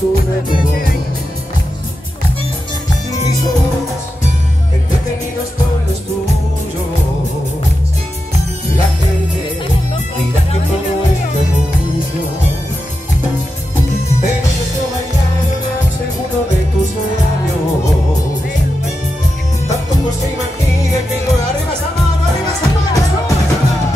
sube tu voz.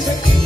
Dice